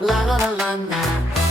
Ла-ла-ла-ла-на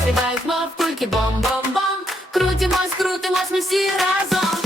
Стрибають, мов кульки, бом-бом-бом Крутимось, крутимось ми всі разом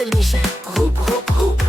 сильніше, гуп-гуп-гуп,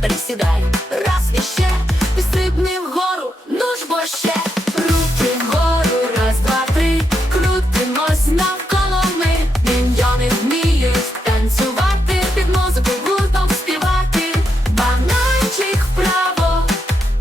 присідай, раз і ще, підстрибни вгору, ну ж бо ще, руки вгору, раз, два, три, крутимось навколо ми, міньйони вміють танцювати, під музику гуртом співати, бананчик вправо,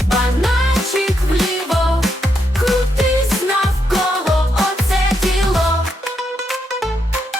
бананчик вліво, крутись навколо, оце діло.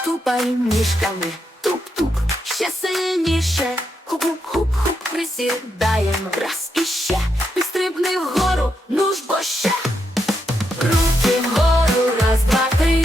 Тупай ніжками, ще сильніше, хуп-хуп-хуп, присідаєм раз. І ще, підстрибни вгору, ну ж бо ще. Руки вгору, раз, два, три,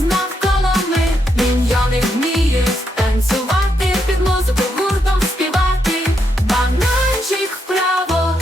навколо ми, міньйони вміють танцювати, під музику співати, бананчик вправо,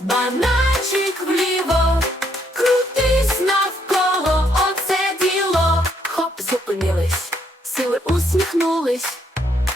бананчик вліво, крутись навколо, оце діло. Хоп, зупинились, сили усміхнулись,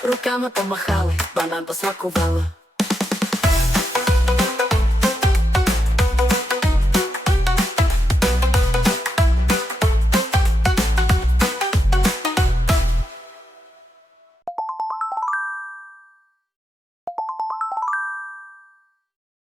руками помахали, банан посмакувало.